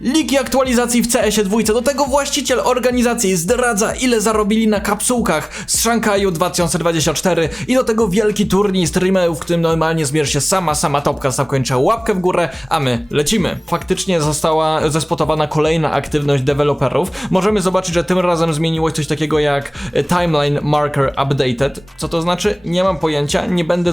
Liki aktualizacji w CS-ie dwójce, do tego właściciel organizacji zdradza ile zarobili na kapsułkach z Szanghaju 2024 i do tego wielki turniej streamerów, w którym normalnie zmierzy się sama, sama topka, zakończę łapkę w górę, a my lecimy. Faktycznie została zespotowana kolejna aktywność deweloperów. Możemy zobaczyć, że tym razem zmieniło coś takiego jak e, Timeline Marker Updated. Co to znaczy? Nie mam pojęcia, nie będę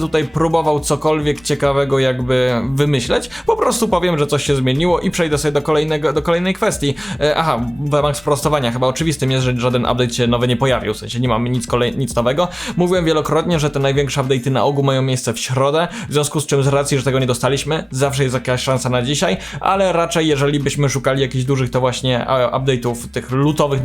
tutaj próbował cokolwiek ciekawego jakby wymyśleć, po prostu powiem, że coś się zmieniło i przejdę sobie do kolejnego, do kolejnej kwestii. E, aha, w ramach sprostowania, chyba oczywistym jest, że żaden update się nowy nie pojawił, w sensie nie mamy nic, kolej, nic nowego. Mówiłem wielokrotnie, że te największe update'y na ogół mają miejsce w środę, w związku z czym z racji, że tego nie dostaliśmy, zawsze jest jakaś szansa na dzisiaj, ale raczej jeżeli byśmy szukali jakichś dużych to właśnie e, update'ów, tych lutowych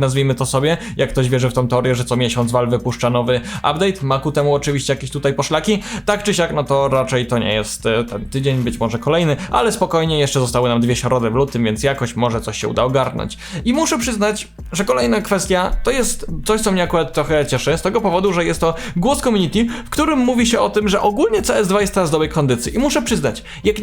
nazwijmy to sobie, jak ktoś wierzy w tą teorię, że co miesiąc Valve wypuszcza nowy update, ma ku temu oczywiście jakieś tutaj poszlaki, tak czy siak, no to raczej to nie jest e, ten tydzień, być może kolejny, ale spokojnie, jeszcze zostały nam dwie środy w lutym, więc jakoś może coś się uda ogarnąć. I muszę przyznać, że kolejna kwestia to jest coś, co mnie akurat trochę cieszy, z tego powodu, że jest to głos community, w którym mówi się o tym, że ogólnie CS2 jest teraz w dobrej kondycji. I muszę przyznać, jak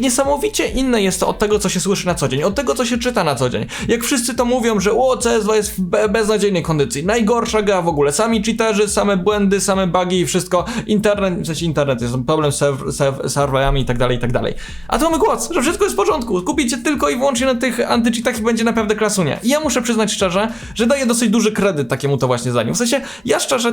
niesamowicie inne jest to od tego, co się słyszy na co dzień, od tego, co się czyta na co dzień. Jak wszyscy to mówią, że o, CS2 jest w be beznadziejnej kondycji, najgorsza gra w ogóle, sami cheaterzy, same błędy, same bugi i wszystko, internet, w sensie internet jest problem z serw serw serwerami i tak dalej, i tak dalej. A tu mamy głos, że wszystko jest w porządku, skupicie tylko i wyłącznie na tych antycheatach i będzie naprawdę klasunia. I ja muszę przyznać szczerze, że daję dosyć duży kredyt takiemu to właśnie zdaniu. W sensie, ja szczerze,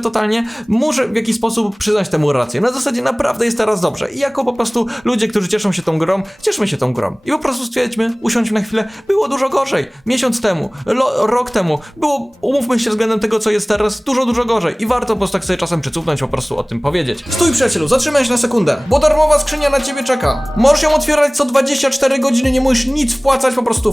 totalnie muszę w jakiś sposób przyznać temu rację. Na zasadzie naprawdę jest teraz dobrze. I jako po prostu ludzie, którzy cieszą się tą grą, cieszmy się tą grą. I po prostu stwierdźmy, usiądźmy na chwilę, było dużo gorzej. Miesiąc temu, rok temu, było, umówmy się względem tego, co jest teraz, dużo, dużo gorzej. I warto po prostu tak sobie czasem przycupnąć, po prostu o tym powiedzieć. Stój przyjacielu, zatrzymaj się na sekundę, bo darmowa skrzynia na ciebie czeka. Możesz ją otwierać co 24 godziny, nie musisz nic wpłacać, po prostu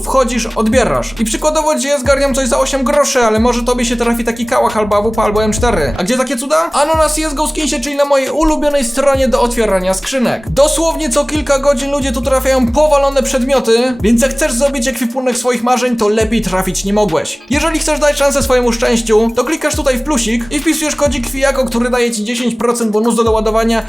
wchodzisz, odbierasz. I przykładowo gdzie zgarniam coś za 8 groszy, ale może tobie się trafi taki kałach albo AWP albo M4. A gdzie takie cuda? Ano na CSGO Skinsie, czyli na mojej ulubionej stronie do otwierania skrzynek. Dosłownie co kilka godzin ludzie tu trafiają powalone przedmioty, więc jak chcesz zrobić ekwipunek swoich marzeń, to lepiej trafić nie mogłeś. Jeżeli chcesz dać szansę swojemu szczęściu, to klikasz tutaj w plusik i wpisujesz kodzik Kwijako, który daje ci 10% bonus do doładowania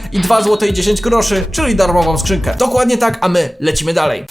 i 2 zł i 10 groszy, czyli darmową skrzynkę. Dokładnie tak, a my lecimy dalej.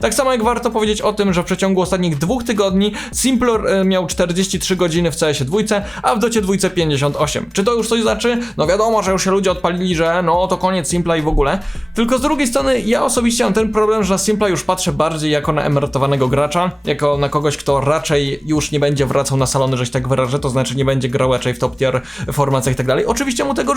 Tak samo jak warto powiedzieć o tym, że w przeciągu ostatnich dwóch tygodni Simplor e, miał 43 godziny w CS-ie dwójce, a w docie dwójce 58. Czy to już coś znaczy? No wiadomo, że już się ludzie odpalili, że no to koniec Simpla i w ogóle. Tylko z drugiej strony ja osobiście mam ten problem, że na Simpla już patrzę bardziej jako na emerytowanego gracza, jako na kogoś, kto raczej już nie będzie wracał na salony, że się tak wyrażę, to znaczy nie będzie grał raczej w top tier formacjach i tak dalej. Oczywiście mu tego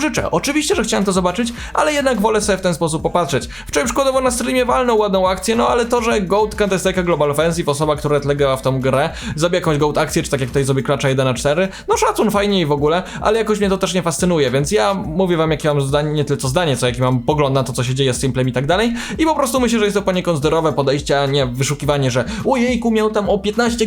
życzę, oczywiście, że chciałem to zobaczyć, ale jednak wolę sobie w ten sposób popatrzeć. Wczoraj przykładowo na streamie walnął ładną akcję, no ale to, że Goat Counter Strike Global Offensive, osoba, która tyle grała w tą grę, zrobi jakąś Goat akcję, czy tak jak tutaj zrobi klacza 1 na 4, no szacun, fajnie i w ogóle, ale jakoś mnie to też nie fascynuje, więc ja mówię wam, jakie mam zdanie, nie tyle co zdanie, co jaki mam pogląd na to, co się dzieje z Simplem i tak dalej, i po prostu myślę, że jest to poniekąd zdrowe podejście, a nie wyszukiwanie, że ojejku, miał tam o 15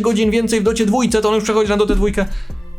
godzin więcej w docie dwójce, to on już przechodzi na dotę dwójkę.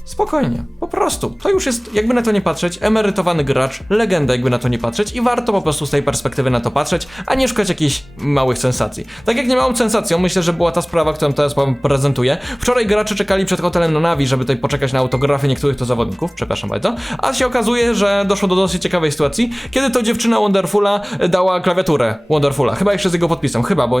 Spokojnie, po prostu. To już jest, jakby na to nie patrzeć, emerytowany gracz, legenda, jakby na to nie patrzeć, i warto po prostu z tej perspektywy na to patrzeć, a nie szukać jakichś małych sensacji. Tak jak nie małą sensacją, myślę, że była ta sprawa, którą teraz wam prezentuję. Wczoraj gracze czekali przed hotelem na Navi, żeby tutaj poczekać na autografy niektórych to zawodników, przepraszam bardzo, a się okazuje, że doszło do dosyć ciekawej sytuacji, kiedy to dziewczyna Wonderfula dała klawiaturę Wonderfula. Chyba jeszcze z jego podpisem, chyba, bo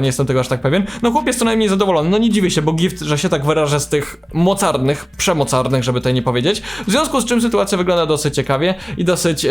nie jestem tego aż tak pewien. No chłop jest co najmniej zadowolony, no nie dziwię się, bo gift, że się tak wyrażę z tych mocarnych, przemocarnych, żeby tutaj nie powiedzieć. W związku z czym sytuacja wygląda dosyć ciekawie i dosyć e,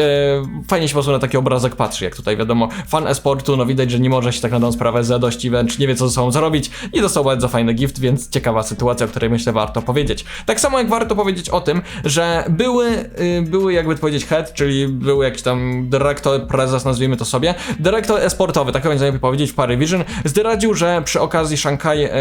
fajnie się po na taki obrazek patrzy, jak tutaj wiadomo, fan esportu, no widać, że nie może się tak na tą sprawę z radości, wręcz nie wie co ze sobą zrobić i dostał bardzo fajny gift, więc ciekawa sytuacja, o której myślę warto powiedzieć. Tak samo jak warto powiedzieć o tym, że były, y, były jakby to powiedzieć head, czyli był jakiś tam dyrektor, prezes, nazwijmy to sobie, dyrektor esportowy, tak będzie najlepiej powiedzieć w Parivision, zdradził, że przy okazji Szanghaj, e,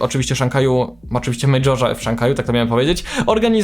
oczywiście Szanghaju, oczywiście Majorze w Szanghaju, tak to miałem powiedzieć,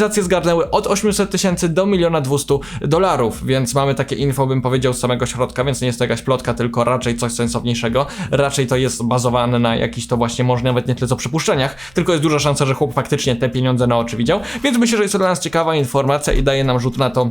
organizacje zgarnęły od 800 tysięcy do 1 200 dolarów, więc mamy takie info, bym powiedział, z samego środka, więc nie jest to jakaś plotka, tylko raczej coś sensowniejszego, raczej to jest bazowane na jakichś to właśnie może nawet nie tyle co przypuszczeniach, tylko jest duża szansa, że chłop faktycznie te pieniądze na oczy widział, więc myślę, że jest to dla nas ciekawa informacja i daje nam rzut na to,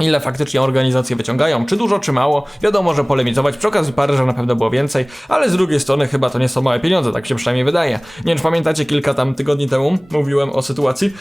Ile faktycznie organizacje wyciągają, czy dużo, czy mało. Wiadomo, że polemizować przy okazji Paryża na pewno było więcej, ale z drugiej strony chyba to nie są małe pieniądze, tak się przynajmniej wydaje. Nie wiem, czy pamiętacie, kilka tam tygodni temu mówiłem o sytuacji,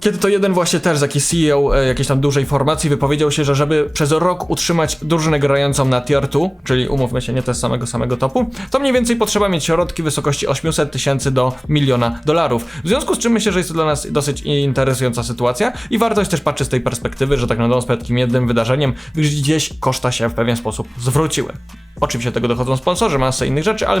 Kiedy to jeden właśnie też, jakiś CEO e, jakiejś tam dużej formacji wypowiedział się, że żeby przez rok utrzymać drużynę grającą na tier 2, czyli umówmy się, nie z samego samego topu, to mniej więcej potrzeba mieć środki w wysokości 800 tysięcy do miliona dolarów. W związku z czym myślę, że jest to dla nas dosyć interesująca sytuacja i warto też patrzeć z tej perspektywy, że tak na dobrą sprawę takim jednym wydarzeniem gdzieś koszta się w pewien sposób zwróciły. Oczywiście do tego dochodzą sponsorzy, masę innych rzeczy, ale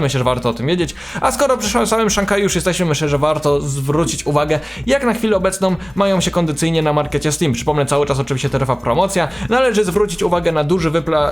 myślę, że warto o tym wiedzieć. A skoro przy samym Szanghaju już jesteśmy, myślę, że warto zwrócić uwagę, jak na chwilę obecną mają się kondycyjnie na markecie Steam. Przypomnę, cały czas oczywiście trwa promocja. Należy zwrócić uwagę na duży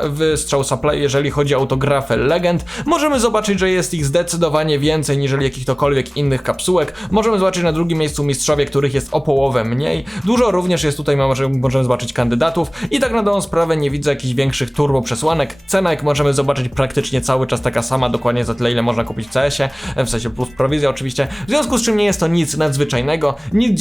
wystrzał supply, jeżeli chodzi o autografy Legend. Możemy zobaczyć, że jest ich zdecydowanie więcej niż jakichkolwiek innych kapsułek. Możemy zobaczyć na drugim miejscu mistrzowie, których jest o połowę mniej. Dużo również jest tutaj, może- możemy zobaczyć kandydatów. I tak na dobrą sprawę nie widzę jakichś większych turbo przesłanek. Cena, jak możemy zobaczyć, praktycznie cały czas taka sama, dokładnie za tyle, ile można kupić w CS-ie, w sensie plus prowizja oczywiście. W związku z czym nie jest to nic nadzwyczajnego, nic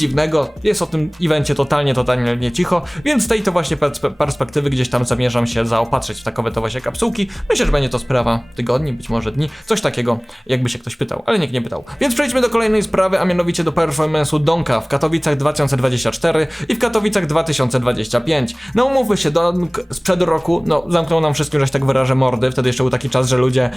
dziwnego. Jest o tym evencie totalnie, totalnie nie cicho, więc z tej to właśnie perspe- perspektywy gdzieś tam zamierzam się zaopatrzyć w takowe to właśnie kapsułki. Myślę, że będzie to sprawa tygodni, być może dni, coś takiego, jakby się ktoś pytał, ale nikt nie pytał. Więc przejdźmy do kolejnej sprawy, a mianowicie do performance'u Donka w Katowicach 2024 i w Katowicach 2025. No umówmy się, Donk sprzed roku, no zamknął nam wszystkim, że się tak wyrażę, mordy, wtedy jeszcze był taki czas, że ludzie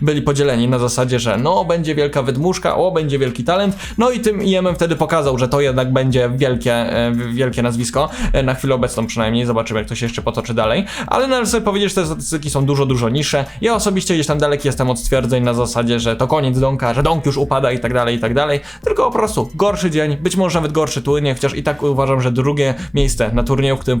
byli podzieleni na zasadzie, że no będzie wielka wydmuszka, o będzie wielki talent, no i tym IEM wtedy pokazał, że to jednak będzie wielkie, e, wielkie nazwisko, e, na chwilę obecną przynajmniej, zobaczymy jak to się jeszcze potoczy dalej, ale należy sobie powiedzieć, że te statystyki są dużo, dużo niższe. Ja osobiście gdzieś tam daleki jestem od stwierdzeń na zasadzie, że to koniec Donka, że Donk już upada i tak dalej, i tak dalej, tylko po prostu gorszy dzień, być może nawet gorszy turniej, chociaż i tak uważam, że drugie miejsce na turnieju, w którym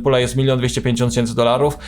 pula jest 1 250 tysięcy dolarów,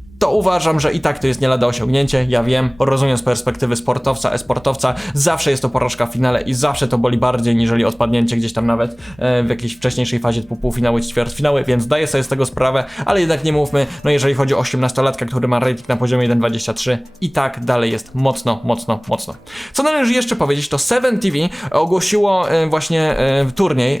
to uważam, że i tak to jest nie lada osiągnięcie. Ja wiem, rozumiem z perspektywy sportowca, e-sportowca, zawsze jest to porażka w finale i zawsze to boli bardziej, niżeli odpadnięcie gdzieś tam nawet e, w jakiejś wcześniejszej fazie typu półfinały czy ćwierćfinały, więc zdaję sobie z tego sprawę, ale jednak nie mówmy, no jeżeli chodzi o 18-latka, który ma rating na poziomie 1.23, i tak dalej jest mocno, mocno, mocno. Co należy jeszcze powiedzieć, to 7TV ogłosiło e, właśnie e, turniej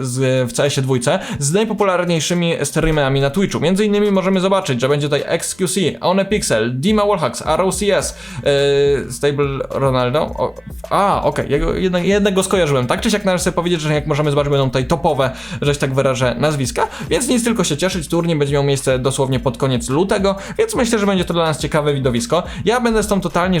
z, w CS-ie dwójce z najpopularniejszymi streamerami na Twitchu. Między innymi możemy zobaczyć, że będzie tutaj XQC, Onepixel, Dima Wallhacks, ROCS, yy, Stable Ronaldo. O, a, okej, okay. jednak, jednego skojarzyłem. Tak czy siak należy sobie powiedzieć, że jak możemy zobaczyć, będą tutaj topowe, że się tak wyrażę, nazwiska. Więc nic tylko się cieszyć. Turniej będzie miał miejsce dosłownie pod koniec lutego, więc myślę, że będzie to dla nas ciekawe widowisko. Ja będę z tą totalnie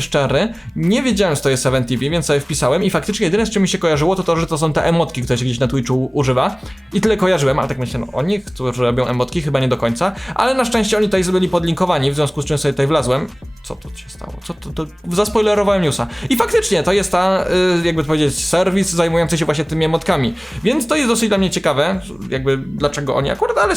szczery. Nie wiedziałem, że to jest 7TV, więc sobie wpisałem i faktycznie jedyne, z czym mi się kojarzyło, to to, że to są te emotki, które się gdzieś na Twitchu używa. I tyle kojarzyłem, ale tak myślę, no o nich, którzy robią emotki, chyba nie do końca. Ale na szczęście oni tutaj byli podlinkowani, w związku z czym sobie tutaj wlazłem. Co tu się stało? Co to, to zaspoilerowałem newsa. I faktycznie to jest ta, y, jakby to powiedzieć, serwis zajmujący się właśnie tymi emotkami. Więc to jest dosyć dla mnie ciekawe, jakby dlaczego oni akurat, ale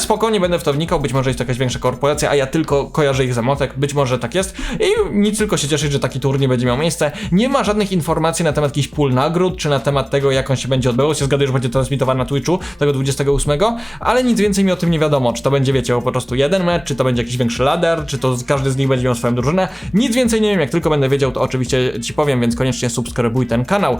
spokojnie będę w to wnikał. Być może jest to jakaś większa korporacja, a ja tylko kojarzę ich z emotek. Być może tak jest. I nic tylko się cieszyć, że taki turniej będzie miał miejsce. Nie ma żadnych informacji na temat jakichś pól nagród, czy na temat tego, jak on się będzie odbywał. Się zgaduję, że będzie transmitowany na Twitchu tego 28, ale nic więcej mi o tym nie wiadomo. Czy to będzie, wiecie, po prostu jeden mecz, czy to będzie jakiś większy ladder, czy to każdy z nich będzie miał swoją drużynę. Nic więcej nie wiem, jak tylko będę wiedział, to oczywiście ci powiem, więc koniecznie subskrybuj ten kanał.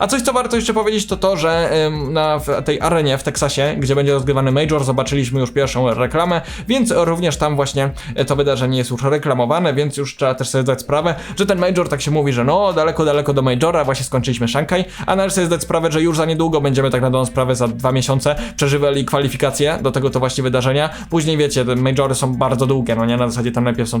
A coś, co warto jeszcze powiedzieć, to to, że na tej arenie w Teksasie, gdzie będzie rozgrywany Major, zobaczyliśmy już pierwszą reklamę, więc również tam właśnie e, to wydarzenie jest już reklamowane, więc już trzeba też sobie zdać sprawę, że ten Major tak się mówi, że no, daleko, daleko do Majora, właśnie skończyliśmy Shanghai, a należy sobie zdać sprawę, że już za niedługo będziemy tak na dobrą sprawę za dwa miesiące przeżywali kwalifikacje do tego to właśnie wydarzenia. Później wiecie, te Majory są bardzo długie, no nie, na zasadzie tam najpierw są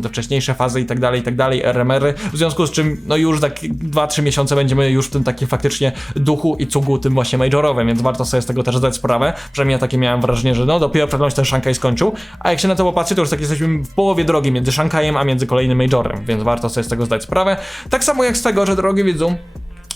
te wcześniejsze fazy i tak dalej, i tak dalej, RMR-y, w związku z czym, no już tak 2-3 miesiące będziemy już w tym takim faktycznie duchu i cugu tym właśnie majorowym, więc warto sobie z tego też zdać sprawę, przynajmniej ja takie miałem wrażenie, że no dopiero chwilą ten Szanghaj skończył, a jak się na to popatrzy, to już tak jesteśmy w połowie drogi między Szanghajem a między kolejnym majorem, więc warto sobie z tego zdać sprawę. Tak samo jak z tego, że drogi widzą,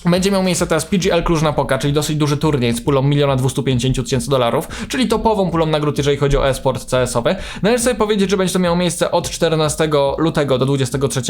będzie miał miejsce teraz PGL Klużna Poka, czyli dosyć duży turniej z pulą 1 250 tysięcy dolarów, czyli topową pulą nagród, jeżeli chodzi o e-sport CS-owy. Należy sobie powiedzieć, że będzie to miało miejsce od 14 lutego do 23,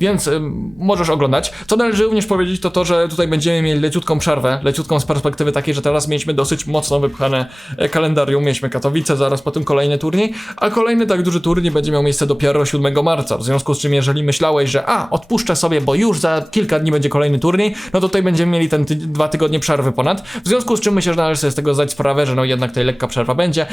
więc możesz oglądać. Co należy również powiedzieć, to to, że tutaj będziemy mieli leciutką przerwę, leciutką z perspektywy takiej, że teraz mieliśmy dosyć mocno wypchane e, kalendarium, mieliśmy Katowice, zaraz po tym kolejny turniej, a kolejny tak duży turniej będzie miał miejsce dopiero 7 marca, w związku z czym jeżeli myślałeś, że a, odpuszczę sobie, bo już za kilka dni będzie kolejny turniej, no to tutaj będziemy mieli ten ty dwa tygodnie przerwy ponad. W związku z czym myślę, że należy sobie z tego zdać sprawę, że no jednak tutaj lekka przerwa będzie,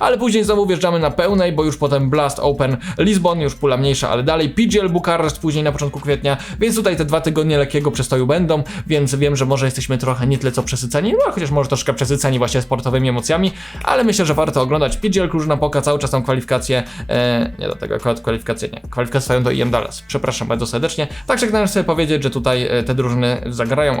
ale później znowu wjeżdżamy na pełnej, bo już potem Blast Open Lisbon, już pula mniejsza, ale dalej PGL Bukarest później na początku kwietnia, więc tutaj te dwa tygodnie lekkiego przestoju będą, więc wiem, że może jesteśmy trochę nie tyle co przesyceni, no chociaż może troszkę przesyceni właśnie sportowymi emocjami, ale myślę, że warto oglądać. PGL Klużna Poka cały czas tam kwalifikacje, e, nie do tego akurat kwalifikacje nie, kwalifikacje trwają do IM Dallas. Przepraszam bardzo serdecznie. Także należy sobie powiedzieć, że tutaj e, te drużyny zagrają,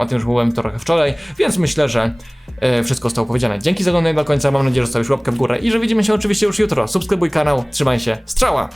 o już mówiłem trochę wczoraj, więc myślę, że e, wszystko zostało powiedziane. Dzięki za oglądanie do końca, mam nadzieję, że zostawisz łapkę w górę i że widzimy się oczywiście już jutro. Subskrybuj kanał, trzymaj się, strzała!